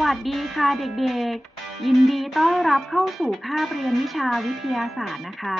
วัสดีค่ะเด็กๆ ยินดีต้อนรับเข้าสู่คาบเรียนวิชาวิทยาศาสตร์นะคะ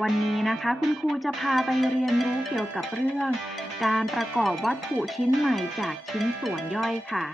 วันนี้นะคะคุณครูจะพาไปเรียนรู้เกี่ยวกับเรื่อง การประกอบวัตถุชิ้นใหม่จากชิ้นส่วนย่อยค่ะ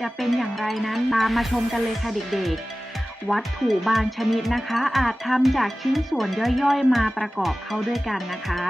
จะเป็นอย่างไรนั้นตามมาชมกันเลยค่ะเด็กๆ วัตถุบางชนิดนะคะ อาจทำจากชิ้นส่วนย่อยๆ มาประกอบเข้าด้วยกันนะคะ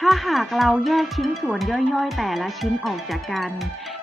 ถ้าหากเราแยกชิ้นส่วนย่อยๆ แต่ละชิ้นออกจากกัน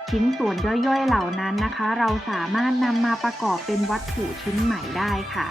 ชิ้นส่วนย่อยๆเหล่านั้นนะคะ เราสามารถนำมาประกอบเป็นวัตถุชิ้นใหม่ได้ค่ะ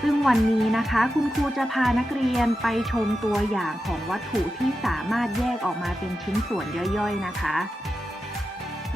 ซึ่งวันนี้นะคะคุณครูจะพานักเรียนไปชมตัวอย่างของวัตถุที่สามารถแยกออกมาเป็นชิ้นส่วนย่อยๆนะคะ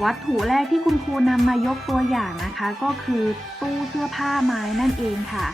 วัตถุแรกที่คุณครูนำมายกตัวอย่างนะคะ ก็คือตู้เสื้อผ้าไม้นั่นเองค่ะ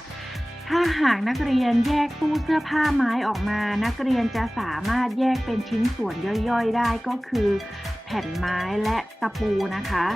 ถ้าหากนักเรียนแยกตู้เสื้อผ้าไม้ออกมา นักเรียนจะสามารถแยกเป็นชิ้นส่วนย่อยๆ ได้ก็คือ แผ่นไม้และตะปูนะคะ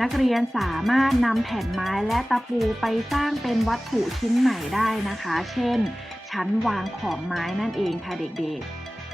นักเรียนสามารถนำแผ่นไม้และตะปูไปสร้างเป็นวัตถุชิ้นใหม่ได้นะคะ เช่น ชั้นวางของไม้นั่นเองค่ะเด็ก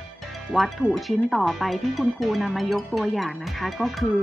ๆ วัตถุชิ้นต่อไปที่คุณครูนำมายกตัวอย่างนะคะ ก็คือ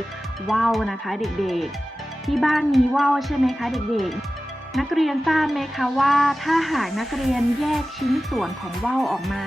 ว่าวนะคะเด็กๆ ที่บ้านมีว่าวใช่ไหมคะเด็กๆ นักเรียนทราบไหมคะว่า ถ้าหากนักเรียนแยกชิ้นส่วนของว่าวออกมา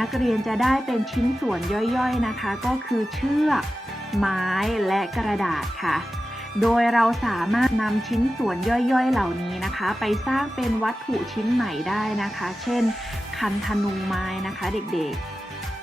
นักเรียนจะได้เป็นชิ้นส่วนย่อยๆนะคะ ก็คือเชือก ไม้และกระดาษค่ะ โดยเราสามารถนำชิ้นส่วนย่อยๆเหล่านี้นะคะ ไปสร้างเป็นวัตถุชิ้นใหม่ได้นะคะ เช่น คันธนูไม้นะคะเด็ก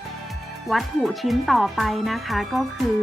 ๆ วัตถุชิ้นต่อไปนะคะก็คือ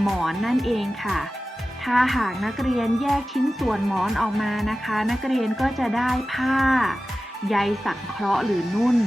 หมอนนั่นเองค่ะ ถ้าหากนักเรียนแยกชิ้นส่วนหมอนออกมานะคะ นักเรียนก็จะได้ผ้า ใยสังเคราะห์หรือนุ่น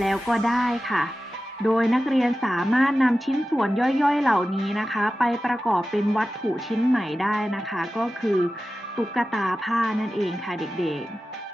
แล้วก็ได้ค่ะ โดยนักเรียนสามารถนำชิ้นส่วนย่อยๆเหล่านี้นะคะ ไปประกอบเป็นวัตถุชิ้นใหม่ได้นะคะ ก็คือตุ๊กตาผ้านั่นเองค่ะเด็กๆ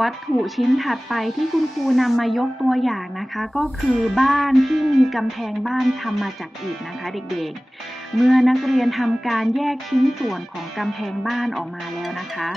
วัตถุชิ้นถัดไปที่คุณครูนำมายกตัวอย่างนะคะ ก็คือบ้านที่มีกำแพงบ้านทำมาจากอิฐนะคะเด็กๆ เมื่อนักเรียนทำการแยกชิ้นส่วนของกำแพงบ้านออกมาแล้วนะคะ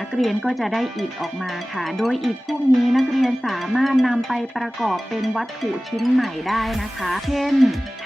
นักเรียนก็จะได้อิฐออกมาค่ะ โดยอิฐพวกนี้นักเรียนสามารถนำไปประกอบเป็นวัตถุชิ้นใหม่ได้นะคะ เช่น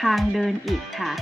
ทางเดินอิฐค่ะ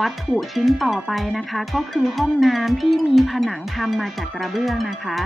วัตถุชิ้นต่อไปนะคะ ก็คือห้องน้ำที่มีผนังทำมาจากกระเบื้องนะคะ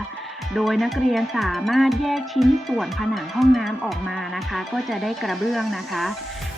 โดยนักเรียนสามารถแยกชิ้นส่วนผนังห้องน้ำออกมานะคะ ก็จะได้กระเบื้องนะคะ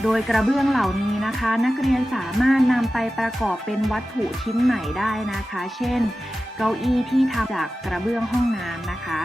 โดยกระเบื้องเหล่านี้นะคะ นักเรียนสามารถนำไปประกอบเป็นวัตถุชิ้นใหม่ได้นะคะ เช่น เก้าอี้ที่ทำจากกระเบื้องห้องน้ำนะคะ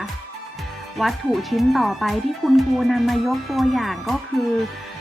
วัตถุชิ้นต่อไปที่คุณครูนำมายกตัวอย่างก็คือ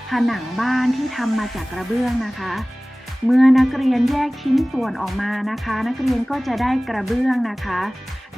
ผนังบ้านที่ทำมาจากกระเบื้องนะคะ เมื่อนักเรียนแยกชิ้นส่วนออกมานะคะ นักเรียนก็จะได้กระเบื้องนะคะ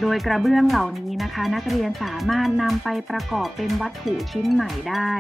โดยกระเบื้องเหล่านี้นะคะ นักเรียนสามารถนำไปประกอบเป็นวัตถุชิ้นใหม่ได้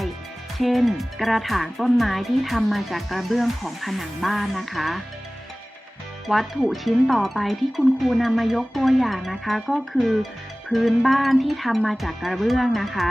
เช่น กระถางต้นไม้ที่ทำมาจากกระเบื้องของผนังบ้านนะคะ วัตถุชิ้นต่อไปที่คุณครูนำมายกตัวอย่างนะคะ ก็คือ พื้นบ้านที่ทำมาจากกระเบื้องนะคะ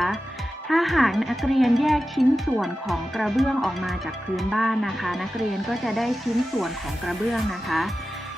ถ้าหากนักเรียนแยกชิ้นส่วนของกระเบื้องออกมาจากพื้นบ้านนะคะ นักเรียนก็จะได้ชิ้นส่วนของกระเบื้องนะคะ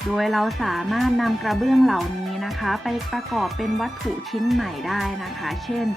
โดยเราสามารถนำกระเบื้องเหล่านี้นะคะ ไปประกอบเป็นวัตถุชิ้นใหม่ได้นะคะ เช่น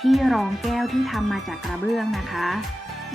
ที่รองแก้วที่ทำมาจากกระเบื้องนะคะ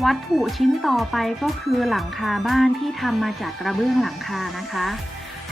วัตถุชิ้นต่อไปก็คือหลังคาบ้านที่ทำมาจากกระเบื้องหลังคานะคะ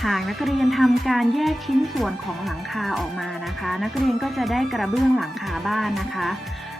หากนักเรียนทำการแยกชิ้นส่วนของหลังคาออกมานะคะ นักเรียนก็จะได้กระเบื้องหลังคาบ้านนะคะ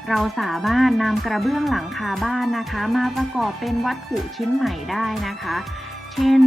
เราสามารถนำกระเบื้องหลังคาบ้านนะคะ มาประกอบเป็นวัตถุชิ้นใหม่ได้นะคะ เช่น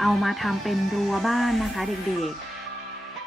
เอามาทำเป็นรั้วบ้านนะคะเด็ก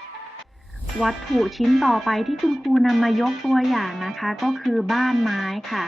ๆ วัตถุชิ้นต่อไปที่คุณครูนำมายกตัวอย่างนะคะ ก็คือบ้านไม้ค่ะ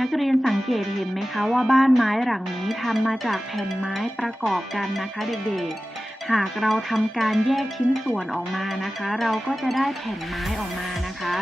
นักเรียนสังเกตเห็นไหมคะว่าบ้านไม้หลังนี้ทำมาจากแผ่นไม้ประกอบกันนะคะเด็กๆ หากเราทำการแยกชิ้นส่วนออกมานะคะ เราก็จะได้แผ่นไม้ออกมานะคะ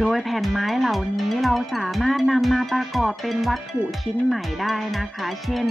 โดยแผ่นไม้เหล่านี้เราสามารถนำมาประกอบเป็นวัตถุชิ้นใหม่ได้นะคะ เช่น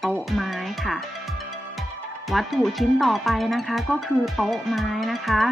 โต๊ะไม้ค่ะ วัตถุชิ้นต่อไปนะคะก็คือโต๊ะไม้นะคะ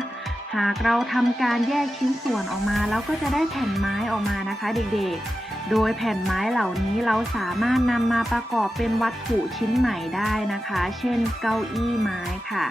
หากเราทำการแยกชิ้นส่วนออกมาแล้วก็จะได้แผ่นไม้ออกมานะคะเด็กๆ โดยแผ่นไม้เหล่านี้เราสามารถนำมาประกอบเป็นวัตถุชิ้นใหม่ได้นะคะ เช่น เก้าอี้ไม้ค่ะ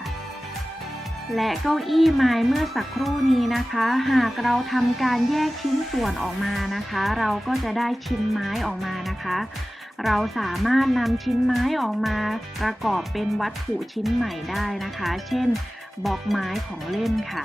และเก้าอี้ไม้เมื่อสักครู่นี้นะคะ หากเราทำการแยกชิ้นส่วนออกมานะคะ เราก็จะได้ชิ้นไม้ออกมานะคะ เราสามารถนำชิ้นไม้ออกมาประกอบเป็นวัตถุชิ้นใหม่ได้นะคะ เช่นบล็อกไม้ของเล่นค่ะ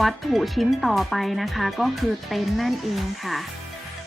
วัตถุชิ้นต่อไปนะคะ ก็คือเต็นท์นั่นเองค่ะ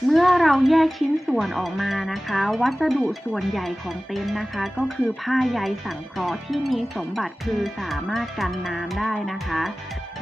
เมื่อเราแยกชิ้นส่วนออกมานะคะ วัสดุส่วนใหญ่ของเต็นท์นะคะ ก็คือผ้าใยสังเคราะห์ที่มีสมบัติคือสามารถกันน้ำได้นะคะ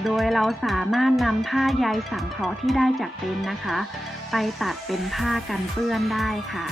โดยเราสามารถนำผ้าใยสังเคราะห์ที่ได้จากเต็นท์นะคะ ไปตัดเป็นผ้ากันเปื้อนได้ค่ะ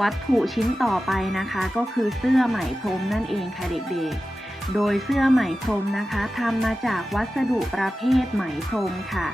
วัตถุชิ้นต่อไปนะคะ ก็คือเสื้อไหมพรมนั่นเองค่ะเด็กๆ โดยเสื้อไหมพรมนะคะทำมาจากวัสดุประเภทไหมพรมค่ะ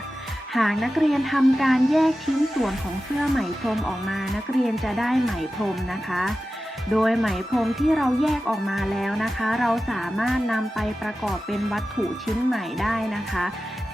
หากนักเรียนทำการแยกชิ้นส่วนของเสื้อไหมพรมออกมา นักเรียนจะได้ไหมพรมนะคะ โดยไหมพรมที่เราแยกออกมาแล้วนะคะ เราสามารถนำไปประกอบเป็นวัตถุชิ้นใหม่ได้นะคะ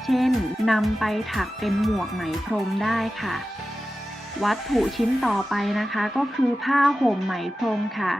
เช่นนำไปถักเป็นหมวกไหมพรมได้ค่ะ วัตถุชิ้นต่อไปนะคะ ก็คือผ้าห่มไหมพรมค่ะ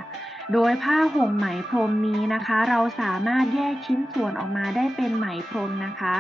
โดยผ้าห่มไหมพรมนี้นะคะ เราสามารถแยกชิ้นส่วนออกมาได้เป็นไหมพรมนะคะ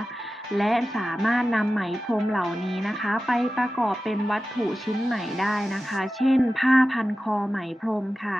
และสามารถนำไหมพรมเหล่านี้นะคะ ไปประกอบเป็นวัตถุชิ้นใหม่ได้นะคะ เช่น ผ้าพันคอไหมพรมค่ะ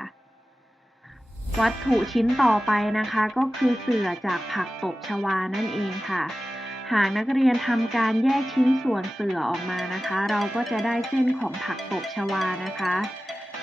วัตถุชิ้นต่อไปนะคะ ก็คือเสื่อจากผักตบชวานั่นเองค่ะ หากนักเรียนทำการแยกชิ้นส่วนเสื่อออกมานะคะ เราก็จะได้เส้นของผักตบชวานะคะ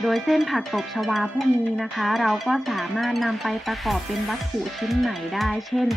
โดยเส้นผักตบชวาพวกนี้นะคะ เราก็สามารถนำไปประกอบเป็นวัตถุชิ้นใหม่ได้ เช่น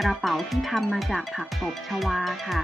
กระเป๋าที่ทำมาจากผักตบชวาค่ะ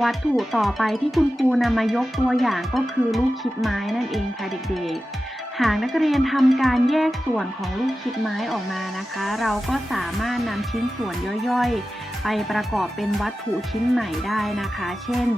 วัตถุต่อไปที่คุณครูนำมายกตัวอย่างก็คือลูกคิดไม้นั่นเองค่ะเด็กๆ หากนักเรียนทำการแยกส่วนของลูกคิดไม้ออกมานะคะ เราก็สามารถนำชิ้นส่วนย่อยๆ ไปประกอบเป็นวัตถุชิ้นใหม่ได้นะคะ เช่น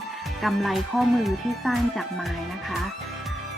กำไลข้อมือที่สร้างจากไม้นะคะ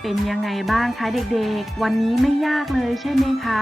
เป็นยังไงบ้างคะเด็กๆ วันนี้ไม่ยากเลยใช่ไหมคะ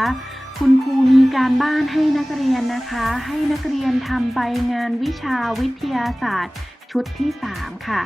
คุณครูมีการบ้านให้นักเรียนนะคะ ให้นักเรียนทำใบงานวิชาวิทยาศาสตร์ ชุดที่ 3 ค่ะ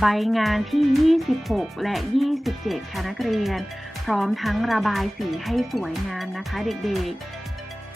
ใบงานที่ 26 และ 27 ค่ะนักเรียน พร้อมทั้งระบายสีให้สวยงามนะคะเด็ก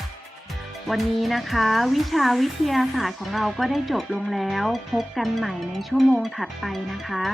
ๆ วันนี้นะคะ วิชาวิทยาศาสตร์ของเราก็ได้จบลงแล้ว พบกันใหม่ในชั่วโมงถัดไปนะคะ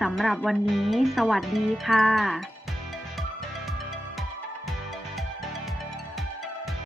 สำหรับวันนี้ สวัสดีค่ะ